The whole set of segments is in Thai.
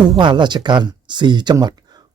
ผู้ว่าราชการ 4 จังหวัด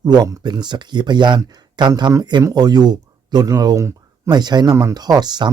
ร่วมเป็นสักขีพยาน การทำ MOU รณรงค์ไม่ใช้น้ำมันทอดซ้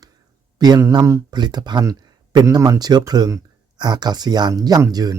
ำ เปลี่ยนนำผลิตภัณฑ์ เป็นน้ำมันเชื้อเพลิง อากาศยานยั่งยืน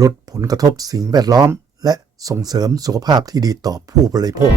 ลดผลกระทบสิ่งแวดล้อม และส่งเสริมสุขภาพที่ดีต่อผู้บริโภค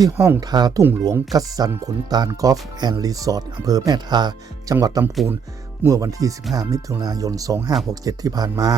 ที่ห้องทาทุ่งหลวงกัสซันขนตาลกอล์ฟแอนด์รีสอร์ทอำเภอแม่ทา จังหวัดลำพูน เมื่อวันที่ 15 มิถุนายน 2567 ที่ผ่านมา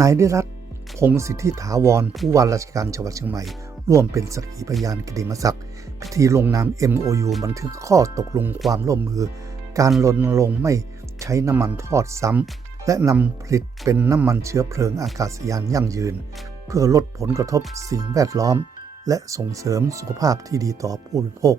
นายได้รัตน์พงศิทธิถาวร ผู้ว่าราชการจังหวัดเชียงใหม่ ร่วมเป็นสักขีพยานกิติมศักดิ์พิธีลงนาม MOU บันทึกข้อตกลงความร่วมมือ การรณรงค์ไม่ใช้น้ำมันทอดซ้ำ และนำผลิตเป็นน้ำมันเชื้อเพลิงอากาศยานยั่งยืน เพื่อลดผลกระทบสิ่งแวดล้อม และส่งเสริมสุขภาพที่ดีต่อผู้บริโภค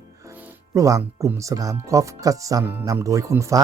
ระหว่างกลุ่มสนามกอล์ฟกัสซันนำโดยคุณฟ้า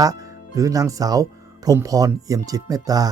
หรือนางสาวพรมพรเอี่ยมจิตเมตตา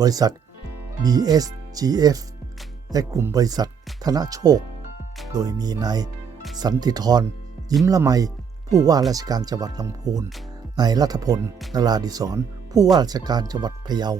บริษัท BSGF และกลุ่มบริษัทธนโชค โดยมีนายสันติธรยิ้มละไม ผู้ว่าราชการจังหวัดลำพูนนายรัฐพลนราดิศรผู้ว่าราชการจังหวัดพะเยา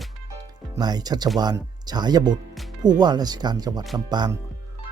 นายชัชวานฉายบุตร ผู้ว่าราชการจังหวัดลำปาง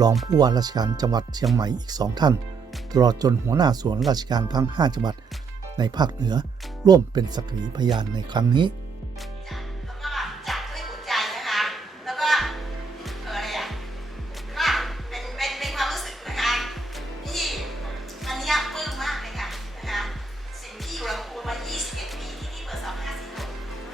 รองผู้ว่าราชการจังหวัดเชียงใหม่อีกสองท่าน ตลอดจนหัวหน้าส่วนราชการทั้ง 5 จังหวัดในภาคเหนือร่วมเป็นสักขีพยานในครั้งนี้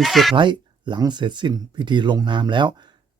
มีเซอร์ไพรส์หลังเสร็จสิ้นพิธีลงนามแล้ว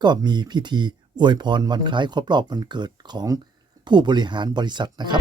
ก็มีพิธีอวยพรวันคล้ายครบรอบวันเกิดของผู้บริหารบริษัทนะครับ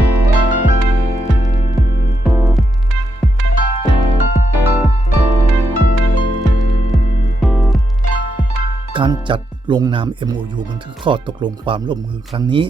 การจัดลงนาม MOU บันทึกข้อตกลงความร่วมมือครั้งนี้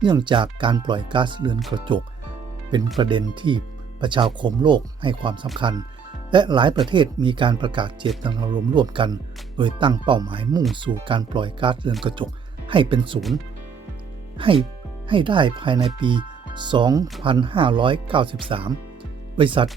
เนื่องจากการปล่อยก๊าซเรือนกระจก เป็นประเด็นที่ประชาคมโลกให้ความสำคัญ และหลายประเทศมีการประกาศเจตนารมณ์ร่วมกัน โดยตั้งเป้าหมายมุ่งสู่การปล่อยก๊าซเรือนกระจกให้เป็นศูนย์ให้ให้ได้ภายในปี 2593 บริษัท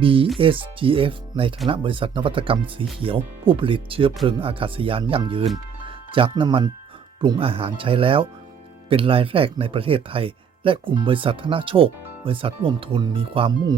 BSGF ในฐานะบริษัทนวัตกรรมสีเขียว ผู้ผลิตเชื้อเพลิงอากาศยานยั่งยืน จากน้ำมันปรุงอาหารใช้แล้ว เป็นรายแรกในประเทศไทย และกลุ่มบริษัทธนโชค บริษัทร่วมทุนมีความมุ่ง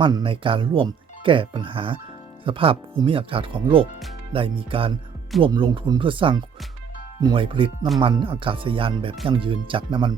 มั่นในการร่วม แก้ปัญหา สภาพภูมิอากาศของโลก ได้มีการร่วมลงทุนเพื่อสร้างหน่วยผลิตน้ำมันอากาศยานแบบยั่งยืนจากน้ำมัน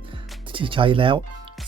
ที่ใช้แล้ว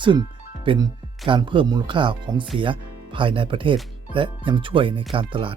ซึ่งเป็นการเพิ่มมูลค่าของเสียภายในประเทศ และยังช่วยในการตลาด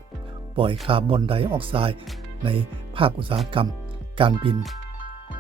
ปล่อยคาร์บอนไดออกไซด์ในภาคอุตสาหกรรม การบิน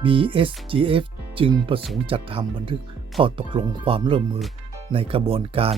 BSGF จึงประสงค์จัดทำบันทึกข้อตกลงความร่วมมือในกระบวนการ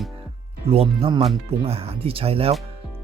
รวมน้ำมันปรุงอาหารที่ใช้แล้ว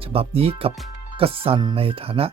ฉบับนี้กับกัสซันในฐานะ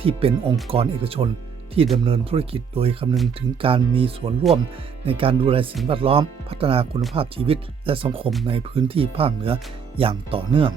ที่เป็นองค์กรเอกชนที่ดำเนินธุรกิจโดยคำนึงถึงการมีส่วนร่วม ในการดูแลสิ่งแวดล้อม พัฒนาคุณภาพชีวิต และสังคมในพื้นที่ภาคเหนืออย่างต่อเนื่อง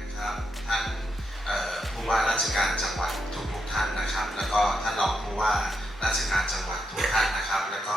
นะครับท่านผู้ว่าราชการจังหวัดทุกทุกท่านนะครับ แล้วก็ท่านรองผู้ว่าราชการจังหวัดทุกท่านนะครับ แล้วก็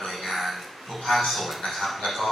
หน่วยงานทุกภาคส่วนนะครับ แล้วก็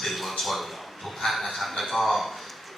สื่อมวลชนทุกท่านนะครับ แล้วก็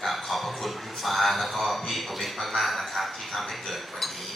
กราบขอบพระคุณพี่ฟ้าแล้วก็พี่ประวิตรมากๆนะครับ ที่ทำให้เกิดวันนี้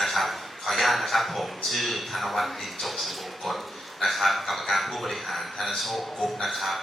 นะครับ ขออนุญาตนะครับผมชื่อธนวัฒน์ลินจบสุวงกฎนะครับกรรมการผู้บริหารธนโชคกรุ๊ปนะครับ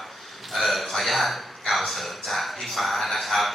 ออขออนุญาตกล่าวเสริมจากพี่ฟ้านะครับ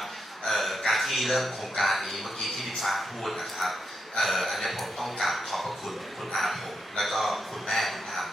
ออการที่เริ่มโครงการนี้เมื่อกี้ที่พี่ฟ้าพูดนะครับอ,อ,อันนี้ผมต้องกราบขอบพระคุณคุณอาผม แล้วก็คุณแม่คุณธรรม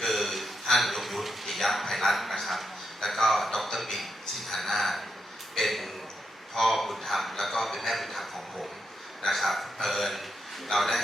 คือท่านยงยุทธปิยะไพรัตน์นะครับ แล้วก็ดรปิงสิงหานาเป็นพ่อบุญธรรม แล้วก็เป็นแม่บุญธรรมของผมนะครับเอิญเราได้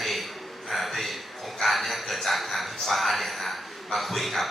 เอ่อในโครงการเนี้เกิดจากทางพี่ฟ้าเนี่ยฮะมาคุยกับ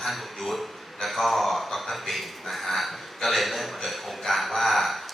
ท่านยงยุทธแล้วก็ดรปิงนะฮะก็เลยเริ่มเกิดโครงการว่า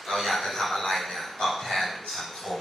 เราอยากจะทำอะไรเนี่ยตอบแทนสังคม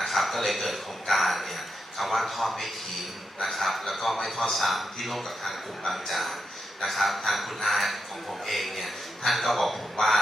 นะครับ ก็เลยเกิดโครงการเนี่ยคำว่าทอดไม่ทิ้งนะครับ แล้วก็ไม่ทอดซ้ำที่ร่วมกับทางกลุ่มบางจาก นะครับทางคุณอาของผมเองเนี่ยท่านก็บอกผมว่า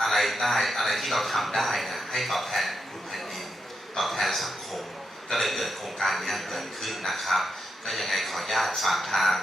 อะไรได้อะไรที่เราทำได้นี่ยให้ตอบแทนคุณแผ่นดินตอบแทนสังคม ก็เลยเกิดโครงการนี้เกิดขึ้นนะครับ ก็ยังไงขออนุญาตฝากทาง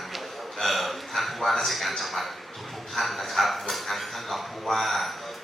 ท่านผู้ว่าราชการจังหวัดทุกๆท่านนะครับรวมทั้งท่านรองผู้ว่า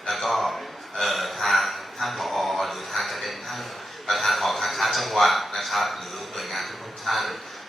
แล้วก็ทางท่านผอหรือทางจะเป็นท่านประธานหอการค้าจังหวัดนะครับ หรือหน่วยงานทุกๆท่าน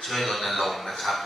ช่วยรณรงค์นะครับ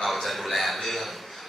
เราจะดูแลเรื่อง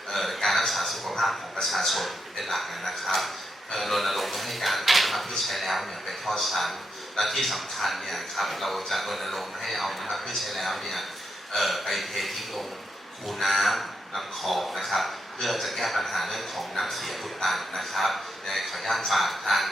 ออการรักษาสุขภาพของประชาชนเป็นหลักนะครับรณรงค์ให้การเอาน้ำมันพืชใช้แล้วเนี่ยไปทอดซ้ำและที่สำคัญเนี่ยครับเราจะรณรงค์ให้เอาน้ำมันพืชใช้แล้วเนี่ยไปเททิ้งลงคูน้ำลำคลองนะครับ เพื่อจะแก้ปัญหาเรื่องของน้ำเสียอุดตันนะครับขออนุญาตฝากทาง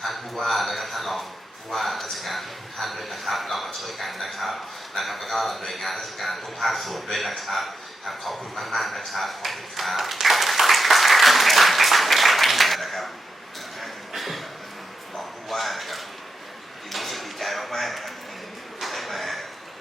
ท่านผู้ว่าและก็ท่านรองผู้ว่าราชการทุกท่านด้วยนะครับ เรามาช่วยกันนะครับนะครับแล้วก็หน่วยงานราชการทุกภาคส่วนด้วยนะครับ ครับขอบคุณมากๆนะครับขอบคุณครับนะครับท่านรองผู้ว่านะครับจริงรู้สึกดีใจมากๆนะครับที่ได้มา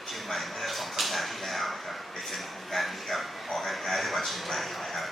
เชียงใหม่เมื่อสองสัปดาห์ที่แล้วครับไปเซ็นโครงการนี้กับหอการค้าจังหวัดเชียงใหม่นะครับ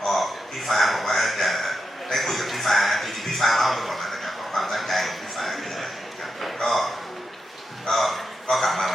พอพี่ฟ้าบอกว่าจะได้คุยกับพี่ฟ้าจริงๆพี่ฟ้าเล่าไปหมดแล้วนะครับว่าความตั้งใจของพี่ฟ้าคืออะไรครับก็ก็ก็กลับมา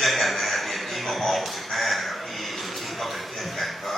พื่อนกันนะฮะเรียนที่มม65นะครับพี่ชูชีพก็เป็นเพื่อนกันก็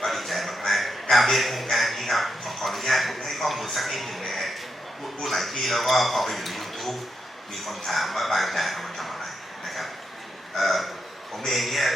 ก็ดีใจมากๆการเรียนโครงการนี้ครับขอขออนุญาตให้ข้อมูลสักนิดหนึ่งนะฮะพูดพูดหลายที่แล้วก็พอไปอยู่ใน YouTube มีคนถามว่าบางจากเอาทำอะไรนะครับเอ่อผมเองเนี่ย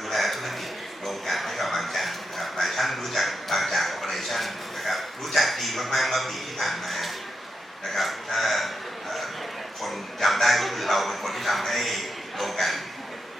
ดูแลธุรกิจโรงกลั่นให้กับบางจากนะครับหลายท่านรู้จักบางจากโอเปอเรชั่นนะครับรู้จักดีมากๆเมื่อปีที่ผ่านมานะครับถ้าคนจำได้ก็คือเราเป็นคนที่ทำให้โรงกลั่น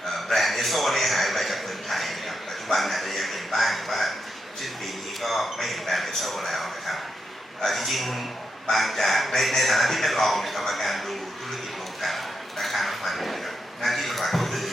เอ่อ แบรนด์เอสโซเนี่ยหายไปจากเมืองไทยนะครับปัจจุบันอาจจะยังเห็นบ้างแต่ว่าสิ้นปีนี้ก็ไม่เห็นแบรนด์เอสโซแล้วนะครับเอ่จริงๆบางจากในในฐานะที่เป็นรองในกรรมการดูธุรกิจโรงกลั่นราคาน้ำมันนะครับหน้าที่หลักก็คือ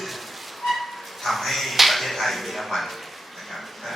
ทำให้ประเทศไทยมีน้ำมันนะครับถ้า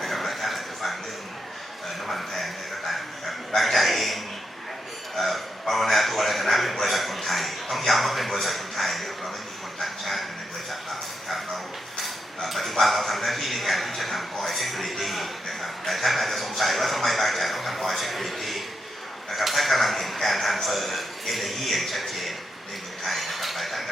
นะครับหลายท่านอาจจะฟังเรื่องน้ำมันแพงอะไรก็ตามนะครับบางจากเองเอ่อภาวนาตัวในฐานะเป็นบริษัทคนไทย ต้องย้ำว่าเป็นบริษัทคนไทย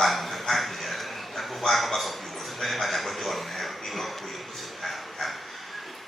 วันทางภาคเหนือท่านท่านผู้ว่าก็ประสบอยู่ ซึ่งไม่ได้มาจากรถยนต์นะครับพี่เราคุยกับผู้สื่อข่าวครับ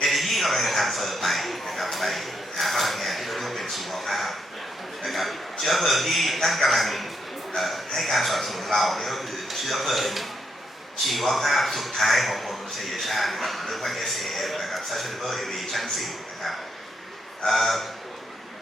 energy กำลังจะ transfer ไปนะครับไปหาพลังงานที่เราเรียกว่าเป็นชีวภาพนะครับเชื้อเพลิงที่ท่านกำลังเอ่อให้การสนับสนุนเราเนี่ยก็คือเชื้อเพลิงชีวภาพสุดท้ายของมนุษยชาตินะครับเรียกว่า SAF นะครับ Sustainable Aviation Fuel นะครับเอ่อ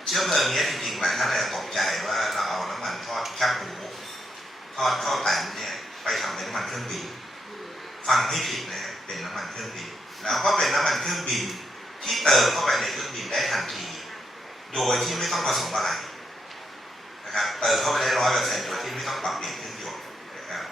เชื้อเพลิงเนี้ยจริงๆหลายท่านอาจจะตกใจว่าเราเอาน้ำมันทอดแคบหมูท อดข้าวตันเนี่ยไปทำเป็นน้ำมันเครื่องบิน ฟังไม่ผิดนะเป็นน้ำมันเครื่องบิน แล้วก็เป็นน้ำมันเครื่องบิน ที่เติมเข้าไปในเครื่องบินได้ทันที โดยที่ไม่ต้องผสมอะไรนะครับเติมเข้าไปได้ร้อยเปอร์เซ็นต์โดยที่ไม่ต้องปรับเปลี่ยนเครื่องยนต์นะครับ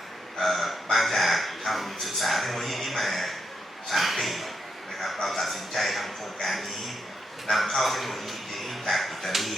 บางจากทำศึกษาเทคโนโลยีนี้มาสามปีนะครับเราตัดสินใจทำโครงการนี้นำเข้าเทคโนโลยีนี้จากอิตาลี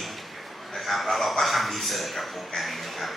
นะครับแล้วเราก็ทำรีเสิร์ชกับโครงการนี้นะครับ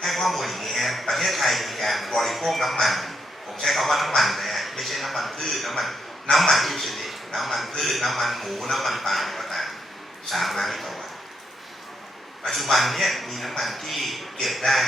ให้ข้อมูลอย่างนี้ฮะประเทศไทยมีการบริโภคน้ำมัน ผมใช้คำว่าน้ำมันนะฮะไม่ใช่น้ำมันพืชน้ำมันน้ำมันทุกชนิดน้ำมันพืชน้ำมันหมูน้ำมันปลาอะไรก็ตามสามล้านลิตรต่อวันปัจจุบันเนี่ยมีน้ำมันที่เก็บได้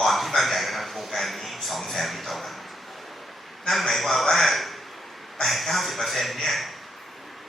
ก่อนที่บางจากจะทำโครงการนี้สองแสนลิตรต่อวันนั่นหมายความว่าแปดเก้าสิบเปอร์เซ็นต์เนี่ย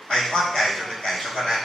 ไปทอดไก่จนเป็นไก่ช็อกโกแลต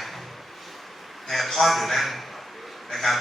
นะทอดอยู่นั่นนะครับ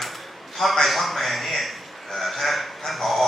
ทอดไปทอดมาเนี่ยเอ่อถ้าท่านผอ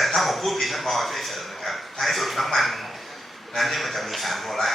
น่ถ้าผมพูดผิดท่านผอช่วยเสริมนะครับ ท้ายสุดน้ำมันนั้นเนี่ยมันจะมีสารโพล่า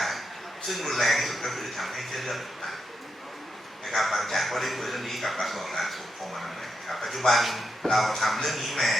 ซึ่งรุนแรงที่สุดก็คือทำให้เส้นเลือดอุดตันนะครับบางจากก็ได้คุยเรื่องนี้กับกระทรวงสาธารณสุขคงมาหน่อยนะครับ ปัจจุบันเราทำเรื่องนี้มา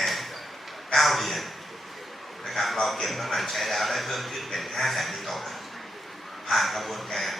9 เดือนนะครับ เราเก็บน้ำมันใช้แล้วได้เพิ่มขึ้นเป็น 5 แสนลิตรต่อวันผ่านกระบวนการ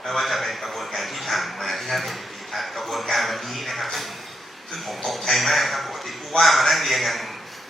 ไม่ว่าจะเป็นกระบวนการที่ทำมาที่ท่านเห็นวิธีทัศน์กระบวนการวันนี้นะครับ ซึ่งซึ่งผมตกใจมากครับปกติผู้ว่ามานั่งเรียงกัน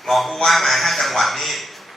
รอผู้ว่ามาห้าจังหวัดนี่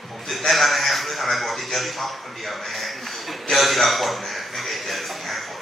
ผมตื่นเต้นแล้วนะฮะเรื่องทำอะไรปกติเจอพี่ท็อปคนเดียวนะฮะเจอทีละคนนะฮะไม่เคยเจอสี่ห้าคน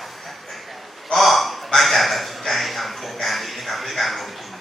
ก็บางจากตัดสินใจทำโครงการนี้นะครับด้วยการลงทุน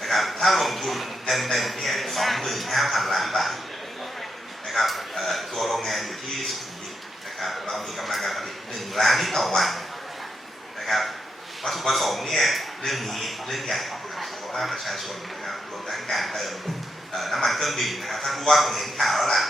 นะครับถ้าลงทุนเต็มๆเนี่ยสองหมื่นห้าพันล้านบาทนะครับเอ่อตัวโรงงานอยู่ที่สุขุมวิทนะครับเรามีกำลังการผลิตหนึ่งล้านลิตรต่อวันนะครับวัตถุประสงค์เนี่ยเรื่องนี้เรื่องใหญ่ของสุขภาพประชาชนนะครับรวมทั้งการเติมเอ่อ น้ำมันเครื่องบินนะครับท่านผู้ว่าคงเห็นข่าวแล้วล่ะ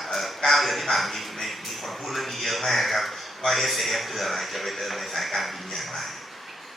เก้าเดือนที่ผ่านมีมีมีคนพูดเรื่องนี้เยอะมากครับว่า SAF คืออะไรจะไปเติมในสายการบินอย่างไร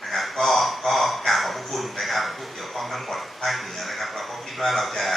นะครับก็ก็กราบขอบพระคุณนะครับผู้เกี่ยวข้องทั้งหมดภาคเหนือนะครับ เราก็คิดว่าเราจะ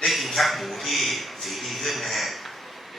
ได้กินชักหมูที่สีดีขึ้นนะฮะ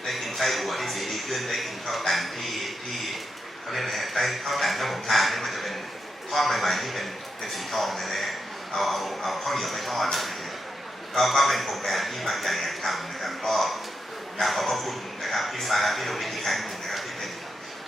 ได้กินไส้อั่วที่สีดีขึ้น ได้กินข้าวแต่นที่ที่เขาเรียกอะไรได้ข้าวแต่นที่ผมทานเนี่ยมันจะเป็นทอดใหม่ๆที่เป็นเป็นสีทองเลยนะเอาเอาเอาข้าวเหนียวไปทอดนะ ก็ก็เป็นโครงการที่บางใหญ่อยากทำนะครับ ก็กราบขอบพระคุณนะครับพี่ฟ้าพี่โรบินอีกครั้งหนึ่งนะครับ ที่เป็น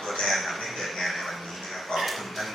ตัวแทนทำให้เกิดงานในวันนี้นะครับขอบคุณท่าน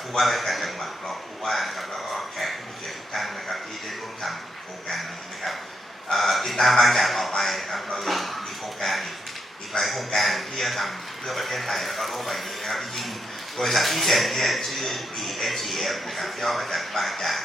ผู้ว่าราชการจังหวัดรองผู้ว่านะครับแล้วก็แขกผู้มีเกียรติทุกท่านนะครับ ที่ได้ร่วมทำโครงการนี้นะครับติดตามมาจากต่อไปนะครับเรายังมีโครงการอีกอีกหลายโครงการที่จะทำเพื่อประเทศไทยแล้วก็โลกใบนี้นะครับจริงบริษัทที่เซ็นเนี่ยชื่อ BSGF นะครับย่อมาจากบางจาก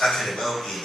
Sustainable Green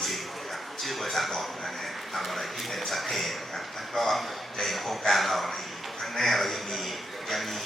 ชื่อบริษัทบอกนะฮะทำอะไรที่เป็นสัตเทนนะครับท่านก็จะเห็นโครงการเราในข้างหน้าเรายังมียังมี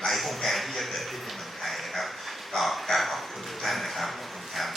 หลายโครงการที่จะเกิดขึ้นในเมืองไทยนะครับก็กาบขอบคุณทุกท่านนะครับขอบคุณครับ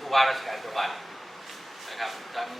ผู้ว่าราชการจังหวัดนะครับทั้ง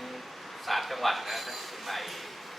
ศาสามจังหวัดนะทั้งเชียงใหม่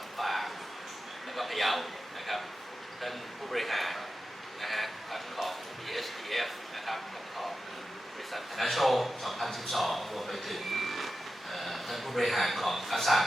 ลำปางแล้วก็พะเยานะครับท่านผู้บริหารนะฮะทั้งของ BSPF นะครับทั้งของ บริษัทธนาโชค2012 รวมไปถึงเอ่อท่านผู้บริหารของกัสสัน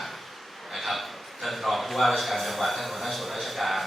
นะครับท่านรองผู้ว่าราชการจังหวัดท่านหัวหน้าส่วนราชการ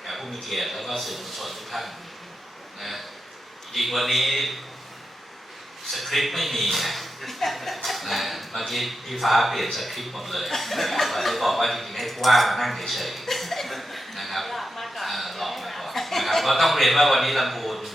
แขกผู้มีเกียรติแล้วก็สื่อมวลชนทุกท่านนะจริงวันนี้สคริปต์ไม่มีนะนะเมื่อกี้พี่ฟ้าเปลี่ยนสคริปต์หมดเลยนะครับเราจะบอกว่าจริงๆให้ผู้ว่ามานั่งเฉยๆนะครับเอ่อหลอกมาก่อนนะครับก็ต้องเรียนว่าวันนี้ลำพูนมี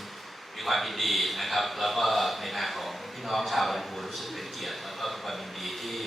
ความยินดีนะครับ แล้วก็ในนามของพี่น้องชาวลำพูนรู้สึกเป็นเกียรติ แล้วก็มีความยินดีที่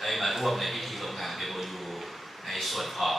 ได้มาร่วมในพิธีลงนามเ o u ในส่วนของ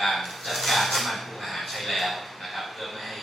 การจัดการน้ำมันปรุงอาหารใช้แล้วนะครับ เพื่อไม่ให้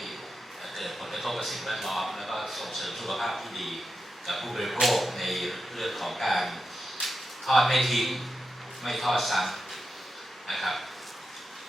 เกิดผลกระทบกับสิ่งแวดล้อม แล้วก็ส่งเสริมสุขภาพที่ดี กับผู้บริโภคในเรื่องของการทอดไม่ทิ้งไม่ทอดซ้ำนะครับ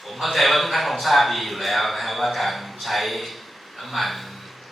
ผมเข้าใจว่าทุกท่านคงทราบดีอยู่แล้วนะฮะว่าการใช้น้ำมัน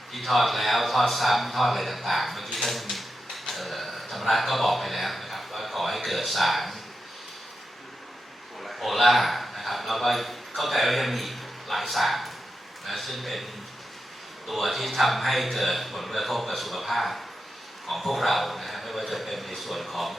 ที่ทอดแล้วทอดซ้ำทอดอะไรต่างๆ เมื่อกี้ท่านธรรมรัตน์ก็บอกไปแล้วนะครับ ว่าก่อให้เกิดสารโพล่านะครับแล้วก็เข้าใจว่ายังมีหลายสารนะซึ่งเป็นตัวที่ทำให้เกิดผลกระทบกับสุขภาพของพวกเรานะฮะไม่ว่าจะเป็นในส่วนของ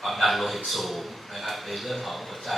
ความดันโลหิตสูงนะครับ ในเรื่องของหัวใจ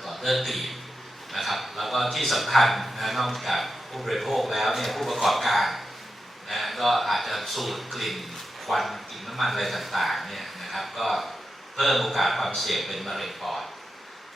หลอดเลือดตีบนะครับ แล้วก็ที่สำคัญนะนอกจากผู้บริโภคแล้วเนี่ยผู้ประกอบการนะก็อาจจะสูดกลิ่นควันกลิ่นน้ำมันอะไรต่างๆเนี่ยนะครับก็เพิ่มโอกาสความเสี่ยงเป็นมะเร็งปอด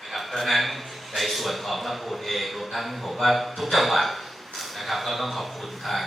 นะครับเพราะฉะนั้นในส่วนของลำพูนเองรวมทั้งผมว่าทุกจังหวัดนะครับก็ต้องขอบคุณทาง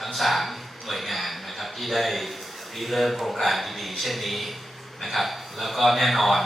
ทั้งสามหน่วยงานนะครับที่ได้ริเริ่มโครงการดีๆเช่นนี้นะครับ แล้วก็แน่นอน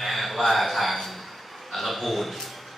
นะว่าทางลำพูน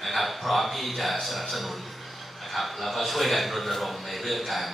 นะครับพร้อมที่จะสนับสนุน นะครับแล้วก็ช่วยกันรณรงค์ในเรื่องการ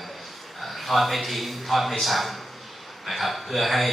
ทอดไม่ทิ้งทอดไม่ซ้ำนะครับเพื่อให้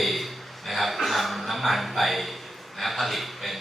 นะครับนำน้ำมันไปนะผลิตเป็น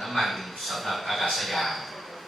น้ำมันสำหรับอากาศยาน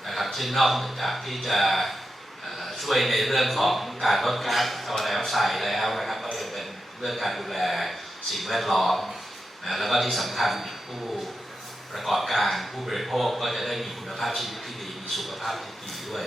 นะครับซึ่งนอกจากที่จะช่วยในเรื่องของการลดก๊าซคาร์บอนไดออกไซด์แล้วนะครับก็ยังเป็นเรื่องการดูแลสิ่งแวดล้อมนะแล้วก็ที่สำคัญผู้ประกอบการผู้บริโภคก็จะได้มีคุณภาพชีวิตที่ดี มีสุขภาพที่ดีด้วย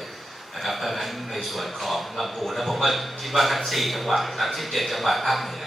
นะครับเพราะฉะนั้นในส่วนของลำพูนแล้วผมก็คิดว่าทั้ง4จังหวัดทั้ง17 จังหวัดภาคเหนือ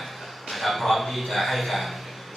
นะครับ พร้อมที่จะให้การ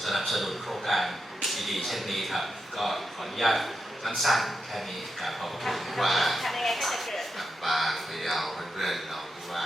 สนับสนุนโครงการดีๆเช่นนี้ครับ ก็ขออนุญาตสั้นๆแค่นี้ครับขอบคุณว่าทำยังไงก็จะเกิดกับบางพะเยาเพื่อนๆเราพูดว่า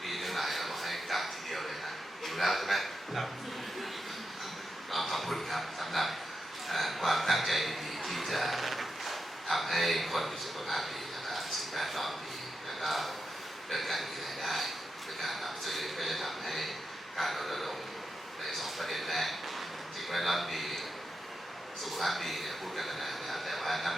ปีทั้งหลายเราบอกให้กลับทีเดียวเลยนะอยู่แล้วใช่ไหมครับก็ขอบคุณครับสำหรับเอ่อความตั้งใจดีๆที่จะทำให้คน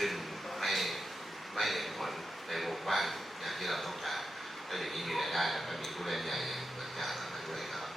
ขึ้นไม่ไม่เห็นผลในวงกว้างอย่างที่เราต้องการถ้าอย่างนี้มีรายได้แล้วก็มีผู้เล่นใหญ่อย่างเหมือนกันทำมาด้วยครับ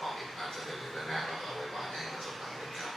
มองเห็นความสำเร็จในเรื่องแรกเราก็ไว้วางให้ประสบความสำเร็จครับ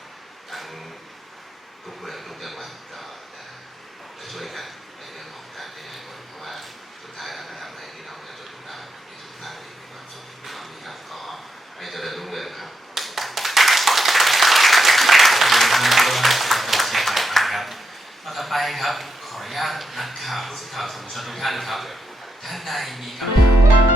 ทั้งทุกเมืองทุกจังหวัด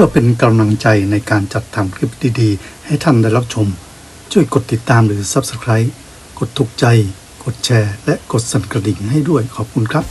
พื่อเป็นกำลังใจในการจัดทำคลิปดีๆ ให้ท่านได้รับชม ช่วยกดติดตามหรือ Subscribe กดถูกใจ กดแชร์ และกดสั่นกระดิ่งให้ด้วยขอบคุณครับ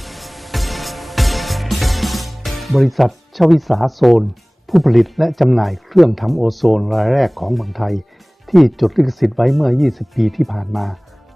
บริษัทชวิสาโซน ผู้ผลิตและจำหน่ายเครื่องทำโอโซนรายแรกของเมืองไทย ที่จดลิขสิทธิ์ไว้เมื่อ 20 ปีที่ผ่านมา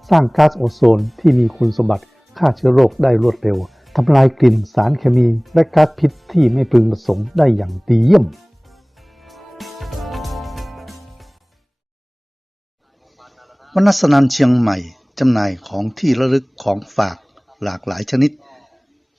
สร้างก๊าซโอโซนที่มีคุณสมบัติฆ่าเชื้อโรคได้รวดเร็ว ทำลายกลิ่นสารเคมีและก๊าซพิษที่ไม่พึงประสงค์ได้อย่างดีเยี่ยม วนัสนันเชียงใหม่จำหน่ายของที่ระลึกของฝากหลากหลายชนิด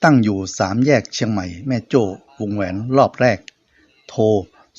ตั้งอยู่สามแยกเชียงใหม่แม่โจ้วงแหวนรอบแรก โทร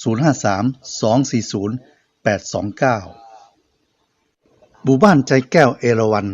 053 240 829หมู่บ้านใจแก้วเอราวัน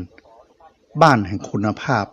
บ้านแห่งคุณภาพ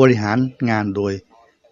บริหารงานโดย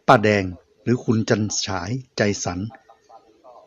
ป้าแดงหรือคุณจันฉายใจสัน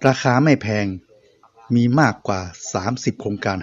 ราคาไม่แพงมีมากกว่า 30 โครงการ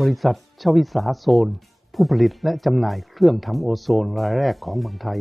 บริษัทชวิสาโซน ผู้ผลิตและจำหน่ายเครื่องทำโอโซนรายแรกของเมืองไทย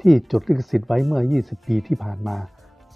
ที่จดลิขสิทธิ์ไว้เมื่อ 20 ปีที่ผ่านมา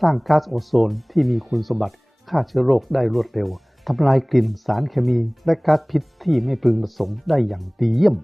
สร้างก๊าซโอโซนที่มีคุณสมบัติฆ่าเชื้อโรคได้รวดเร็ว ทำลายกลิ่นสารเคมีและก๊าซพิษที่ไม่พึงประสงค์ได้อย่างดีเยี่ยม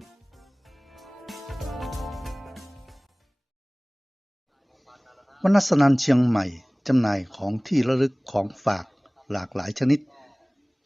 วนัสนันเชียงใหม่จำหน่ายของที่ระลึกของฝากหลากหลายชนิด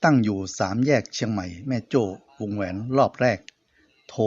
ตั้งอยู่สามแยกเชียงใหม่แม่โจ้วงแหวนรอบแรก โทร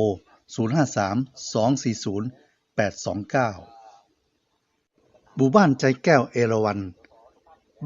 053 240 829หมู่บ้านใจแก้วเอราวัน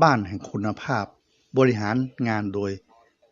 บ้านแห่งคุณภาพ บริหารงานโดย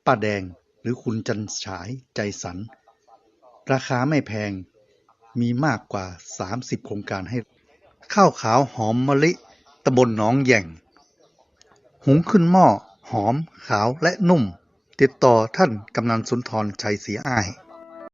ป้าแดงหรือคุณจันฉายใจสัน ราคาไม่แพงมีมากกว่า 30 โครงการให้ ข้าวขาวหอมมะลิตำบลหนองแย่ง หุงขึ้นหม้อหอมขาวและนุ่ม ติดต่อท่านกำนันสุนทรชัยเสียอ้าย